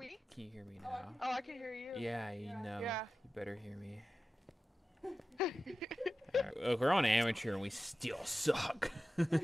me? Can you hear me now? Oh, I can hear you. Yeah, you know. Yeah. You better hear me. Alright, Look, we're on amateur and we still suck. it's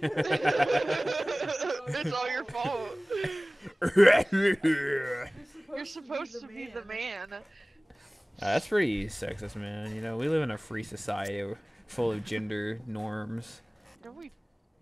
all your fault. Uh, You're supposed to be the man. that's pretty sexist, man. You know, we live in a free society full of gender norms. Don't we?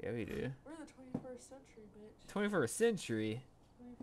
Yeah, we do. We're the 21st century, bitch. 21st century.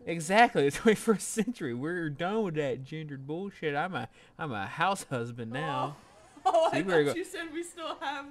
Exactly, the 21st century. We're done with that gendered bullshit. I'm a I'm a house husband now. Oh, So I thought go- you said we still have.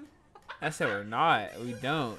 I said we're not. We don't.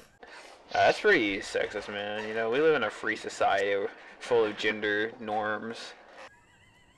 Uh, that's pretty sexist, man. You know, we live in a free society full of gender norms.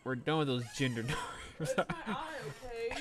We're done with those gender norms. My eye,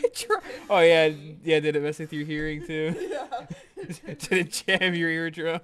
okay? Oh yeah, yeah. Did it mess with your hearing too? yeah. Did it jam your eardrum?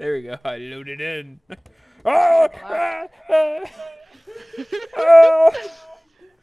There we go. I loaded in. Oh! ah, oh!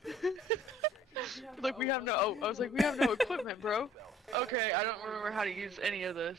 Look, we have no. Oh, I was like, we have no equipment, bro. Okay, I don't remember how to use any of this.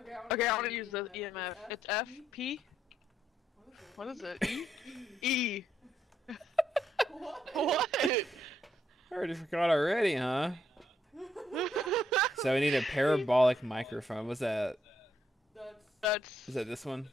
Okay, I Okay, I want to use the EMF. It's F P. What is it? E. E. What? What? I already forgot already, huh? So we need a parabolic microphone. What's that? That's That's. Is that this one?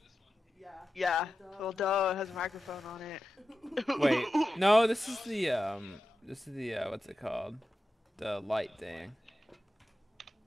yeah. Yeah. Well, duh. It has a microphone on it. Wait, no. This is the um. This is the uh, what's it called? The light thing,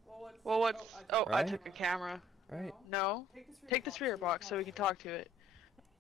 Well, what's, Well, what's? Oh, I took a camera. right? No. Take this spirit Take the spirit box so we can talk to it.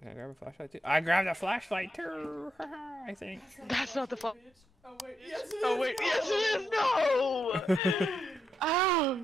Can I grab a flashlight too? I grabbed a flashlight too. I think. That's not the fun. Bitch. Oh wait, yes it Oh wait, yes it is. No. Oh,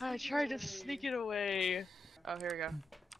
I tried to sneak it away. Oh, here we go.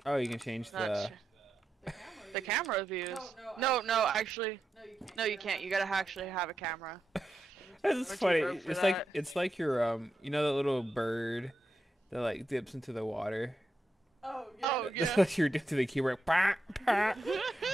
Oh, you can change Not the. sh- the camera views. No, No, no, actually, No, you can't. no, you can't. You gotta actually have a camera. That's We're funny. broke for It's like it's like your um. You know that little bird that like dips into the water. Oh yeah. Oh, yeah. what you're doing to the keyboard. Bah, bah.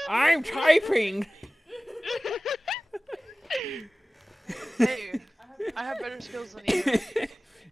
I'm typing. hey, I have better skills than you.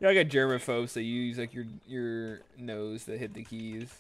You're like a germaphobe, so you use like your your nose to hit the keys.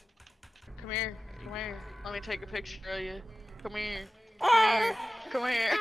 Come here, come here. Let me take a picture of you. Come here, Ah! come here.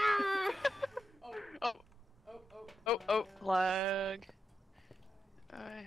Oh, oh, oh, oh. oh, oh, lag. Alright.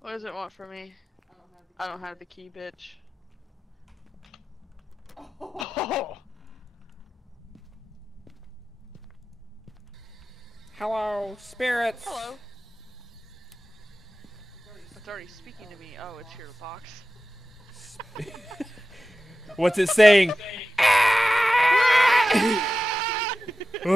What does it What does it want? want from me? I don't have I don't have the key, bitch. Oh. Oh. Hello, spirits. Hello. It's already speaking to me. Oh, it's your box. What's it saying?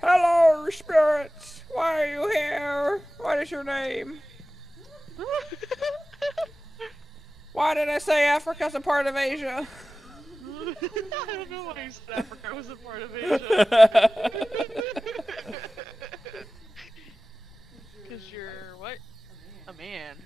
Hello, spirits. Why are you here? What is your name? Why did I say Africa's a part of Asia? I don't know why you said Africa was a part of Asia. Because you're what? A man.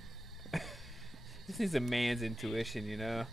This needs a man's intuition, you know.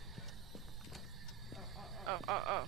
Oh, oh, oh.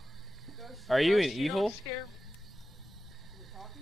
oh. Are you an evil? Is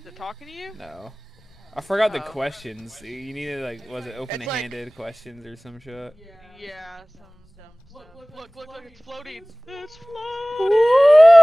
it talking to you? No. I forgot the Oh. questions. You needed like, was it open-handed questions or some shit? Yeah. Yeah, some dumb stuff. look, look, look, look, look, it's it's floating. It's Oh, floating.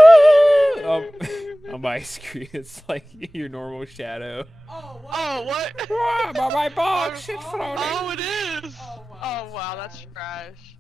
On my screen, it's like your normal shadow. Oh, what? Oh, what? But my box, Oh, it's floating. Oh, it is. Oh, wow, Oh, that's wow, that's trash. trash.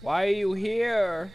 Why are you here?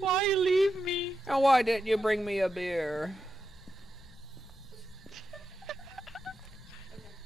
Why you leave me? And why didn't you bring me a beer?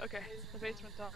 Okay, the basement's done.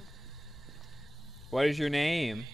What is your name?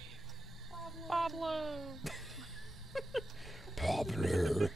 Pablo. Pablo.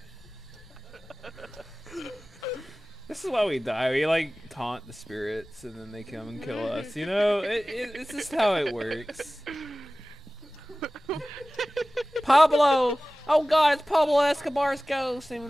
this is why we die. We like taunt the spirits and then they come and kill us. You know, it, it, it's just how it works. Pablo! Oh god, it's Pablo Escobar's ghost. Even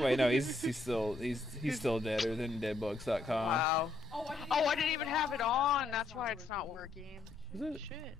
Wait, no, he's he's still he's he's still deader than deadbugs.com. Wow. Oh, I didn't Oh, even I didn't even have it on. That's why it's not working. Is it? Shit.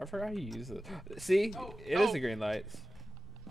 I forgot how you use it. See, Oh, it is oh. the green lights.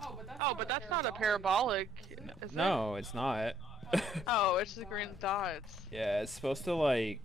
Oh, but that's Oh, but that's not a parabolic. Is it? No, it's not. Oh, it's the green dots. Yeah, it's supposed to like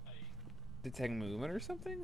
detect movement or something?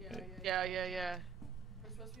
Yeah, yeah. Yeah, yeah, yeah.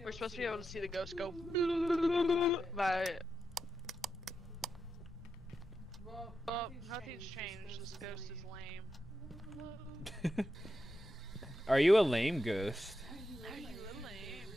We're supposed to be able to see the ghost go By. by. Well, nothing's changed. This ghost is lame. Are you a lame ghost? Are you a lame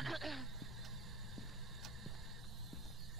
ghost?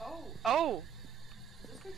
Oh, Oh,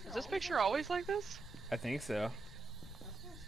is this picture? is this picture always like this? I think so.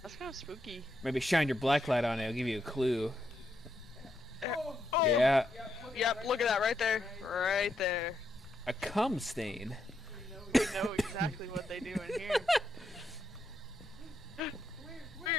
That's kind of spooky. Maybe shine your black light on it. It'll give you a clue. Oh, Oh, Yeah, Yep, look at that right there. Right there. a cum stain. We know exactly what they do in here.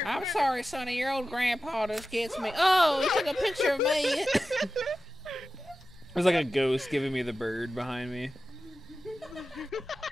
I'm sorry, Sonny. Your old grandpa just gets me. Oh, he took a picture of me. There's like a ghost giving me the bird behind me.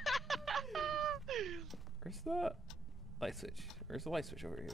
The light switch? Where's the light switch over here?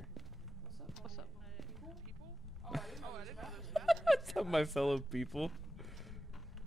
What's up, my people? I didn't know I this didn't know mattered. this mattered. What's up, my fellow people?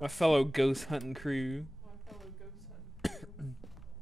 My fellow ghost hunting crew. My fellow ghost hunt.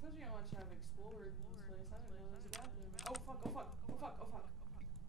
Tells you how much I've explored in. I didn't know there was a bathroom. Oh fuck! Oh fuck! Oh fuck! Oh fuck!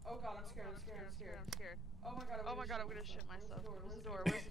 Oh god! I'm scared! I'm scared! I'm scared! I'm scared. Oh my god! Oh my god, I'm gonna shit myself. door? Where's the door? Where's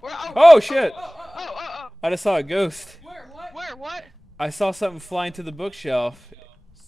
Where's the door? Where? Shit! Oh, oh, oh. I just saw a ghost. Where? What? Where? What? I saw something flying to the bookshelf.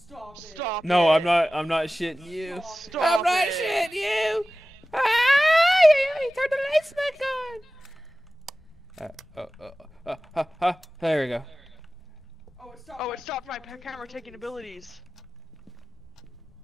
Stop it! Stop. No, it. I'm not. I'm not shitting you. Stop I'm not it. shitting you. Ah, yeah, yeah, turn the lights back on. Uh, oh, oh, oh, oh, oh, there we go. Oh, it stopped. Oh, my- it stopped my camera taking abilities.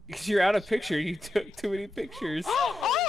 Because you're out of picture. You took too many pictures.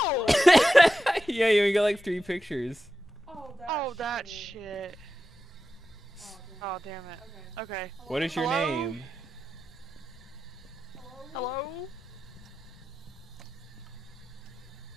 Oh! yeah, you only got like three pictures. Oh, that. Oh, that shit. shit. Oh, Oh, damn it. Okay. Okay. What is your Hello? name? Hello?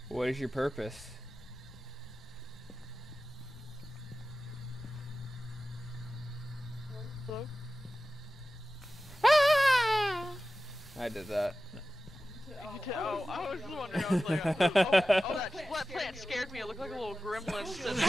What is your purpose? Hello? I did that. Oh, I was wondering. I was like, oh, oh, oh, that split plant scared me. It looked like a little gremlin. sitting.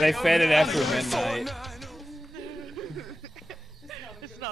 They oh, fed it after midnight.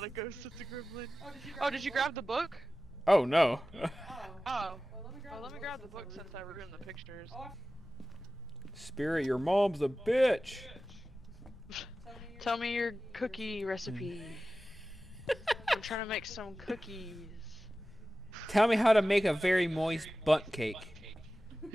It's not a ghost, it's a gremlin. Oh, did you Oh, you grab the book? Oh no. Oh. Oh. Well, let me grab Well, let me the book book since since I ruined the pictures. Oh, Spirit, your mom's a bitch. tell me your- Tell me your cookie recipe. I'm trying to make some cookies. Tell me how to make a very moist butt cake.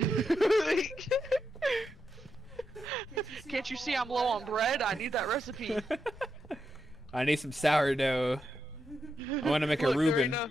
Can't you see I'm low on bread? I need that recipe. I need some sourdough. I want to make a Look, there ain't Reuben. There's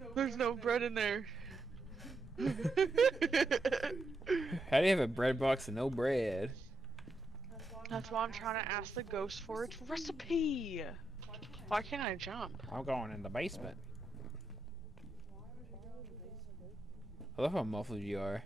no There's no bread in there. How do you have a bread box and no bread? That's why I'm trying to ask the ghost for its recipe. Why can't I jump? I'm going in the basement. I love how muffled you are.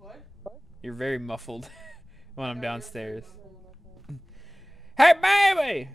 What? You're very muffled when I'm downstairs. Hey, baby!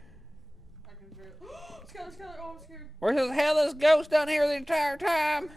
I can barely- Skylar, Skylar, oh, I'm scared. Where's the hell this ghost down here the entire time?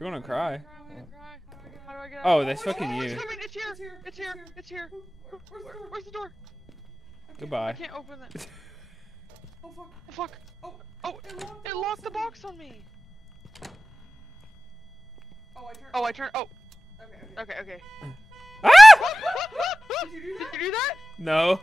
You're gonna cry, cry. I'm gonna cry. How do I get out? Oh, that's my fucking God, Oh, it's you. coming! It's here! It's here, It's here! it's It's here! Where's the door? Where's the door? Goodbye. I can't open it. Oh fuck. Oh, fuck! Oh. Oh, It locked, it locked the box on me. Oh, I turned. Oh, I turned. Oh, Okay, okay. okay, okay. Ah! Did you do that? Did you do that? No.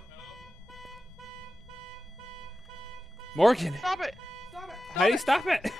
Morgan, Stop it! Stop it. how do you stop it? I'm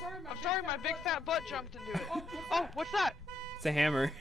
sorry, my I'm sorry, my big fat butt jumped into it. Oh, what's Oh, that? what's that? It's a hammer.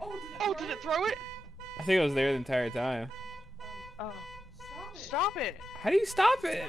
Oh, did it? Oh, throw did it throw it? I think it was there the entire time. Oh, Stop it. stop it! How do you stop it?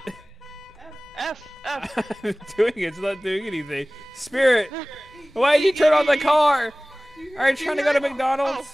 F, F. I'm doing it. It's not doing anything. Spirit, why did you turn on the car? Do you hear Are you trying to go to McDonald's?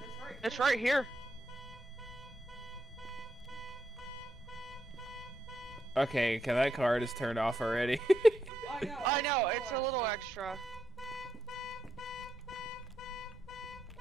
It's right. It's right here. Okay, can that card is turned off already? I know. I know, it's a little extra.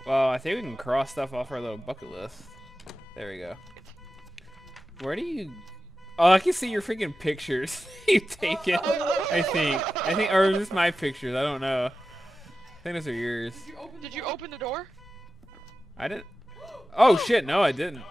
well, I think we can cross stuff off our little bucket list. There we go. Where do you? Oh, I can see your freaking pictures. you take it. I think. I think, or is this my pictures? I don't know. I think those are yours. Did you open? Did the you door? open the door? I didn't. Oh shit! No, I didn't.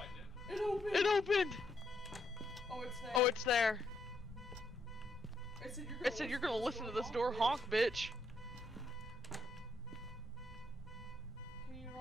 It opened. It opened! Oh, it's there. It's there. It said you're It said you're gonna listen to this door honk, bitch.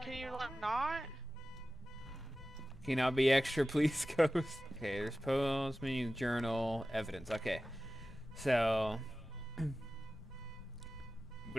Can you like not? Can you not be extra, please, Ghost? Okay, there's post, menu, journal, evidence. Okay, so we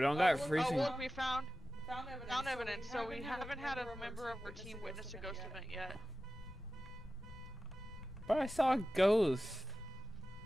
don't got Oh, look- Oh, look, we found Found evidence. found evidence. So we had haven't had a member of our team witness a ghost event yet. But I saw a ghost,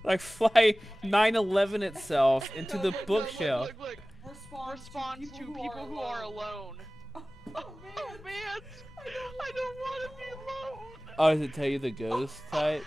like fly 9/11 itself into No, the look, look, bookshelf. Look, look. Responds, Responds to people who are alone. Oh, Oh man, I don't want to be alone. Oh, does it tell you the ghost type?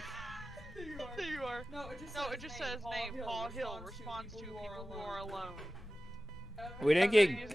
There you are. There you are. No, it just No, says it just says name. Paul Hill responds to people who are alone. We didn't get.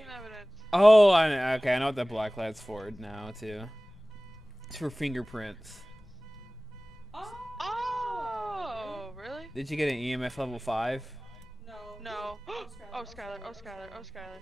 Oh, I okay. I know what the black light's for now too. It's for fingerprints. Oh. Did you get an EMF level five? No. No. Oh, Oh, Skylar. Oh, Skylar. Oh, Skylar.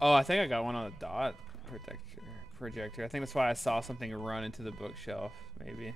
Oh, I think I got one on the dot projector. Projector. I think that's why I saw something run into the bookshelf. Maybe.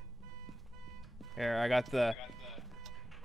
Here, I got the.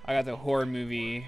I got the horror movie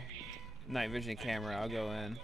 night vision camera. I'll go in.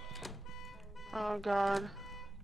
Oh God.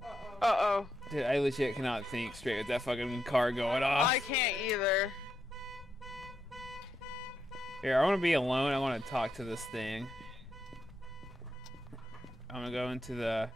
Uh-oh. Uh oh. Dude, I legit cannot think straight with that fucking car going off. I can't either. Here, I want to be alone. I want to talk to this thing. I'm gonna go into the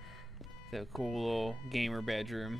the cool little gamer bedroom.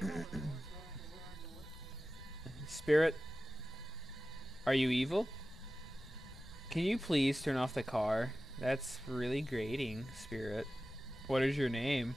Spirit, are you evil? Can you please turn off the car? That's really grating, Spirit. What is your name?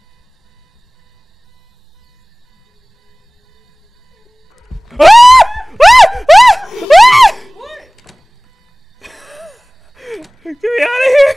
Get me out of here!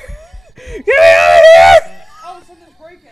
Get me out of here! Oh, something's breaking.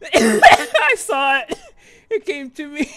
I saw it. It came to me.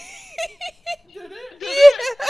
Did it?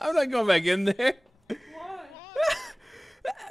I'm not going back in there. Why?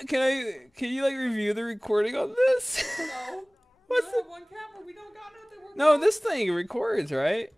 Can I? Can you like review the recording on this? No. What's we the? one camera. We don't got nothing. We're No, this thing records, right?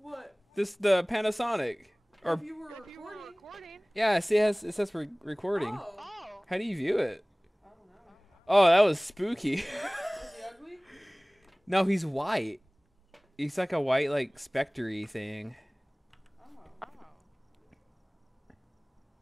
What? This the Panasonic. Or if you were If you were recording. recording. yeah, see, it, has, it says re- recording. Oh. Oh. How do you view it? I don't know. Oh, that was spooky. Is he ugly? no, he's white. He's like a white, like spectre thing. Oh. Oh.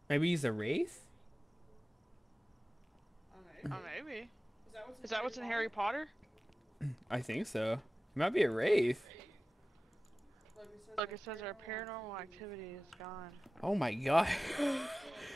Maybe he's a wraith. Oh, oh, maybe. Is that what's in, Is that what's in Harry Potter? I think so. He might be a wraith. Look, it says it our paranormal activity is gone. Oh my god.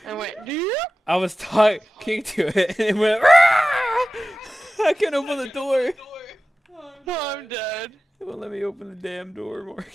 And went, do you? I was talking to it and it went. I can't open the door. Oh, Oh, I'm dead. It won't let me open the damn door, Morgan.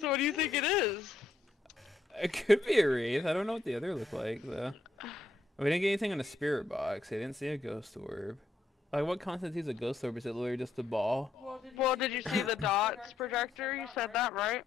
So what do you think it is? it could be a wraith. I don't know what the other look like though. We didn't get anything on the spirit box. I didn't see a ghost orb. Like what constitutes a ghost orb? Is it literally just a ball? Well, did Well, did you see the dots projector? You said that, right?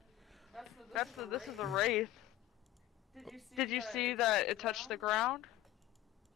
That's the, That's the, this is the wraith. Did you see? Did you that see it that touched it touched the ground?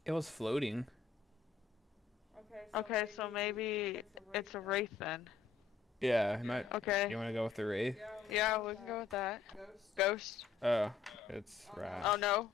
It was floating. Okay. Okay, so maybe it's a wraith then. Yeah, I might. Okay. You want to go with the wraith? Yeah, we can go with that. Ghost. Ghost. Oh, it's rat. Oh no.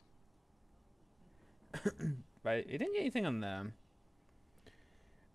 But it didn't get anything on them. Um,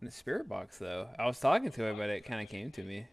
In the spirit box though, I was talking to it, but it kind of came to me.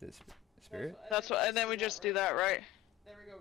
The sp- spirit. That's what. And then we just do that, right?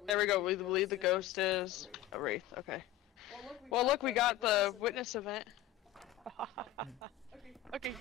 There we go. We believe the ghost is a wraith. Okay. Well, look, we got look, we got the witness event. Okay. okay.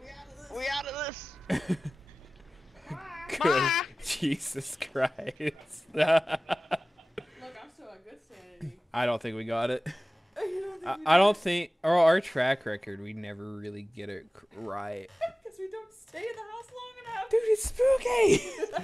We out of this. We out of this. Good. Jesus Christ. Look, I'm still at good sanity. I don't think we got it. you don't think I, I don't think, or our track record, we never really get it right. Because we don't stay in the house long enough. Dude, it's spooky.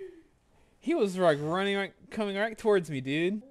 he was like running, right, coming right towards me, dude.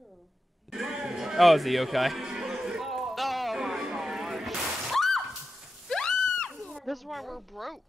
Oh, it's a yokai. oh. Oh my gosh. This is why we're broke.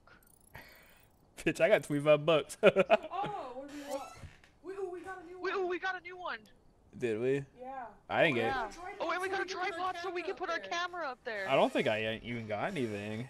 Bitch, I got 25 bucks. oh, what do we want? We, oh, we got a new We, oh, we got a new one. Did we? Yeah. I didn't get. Yeah. Oh, wait, we got a So we can put tripod so we can put our camera up there. I don't think I even got anything.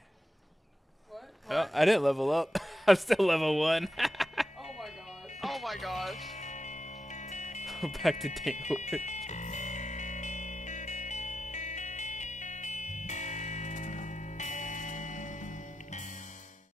What? Oh, I didn't level up. I'm still level one. Oh my gosh. Oh my gosh. Back to Danglewood.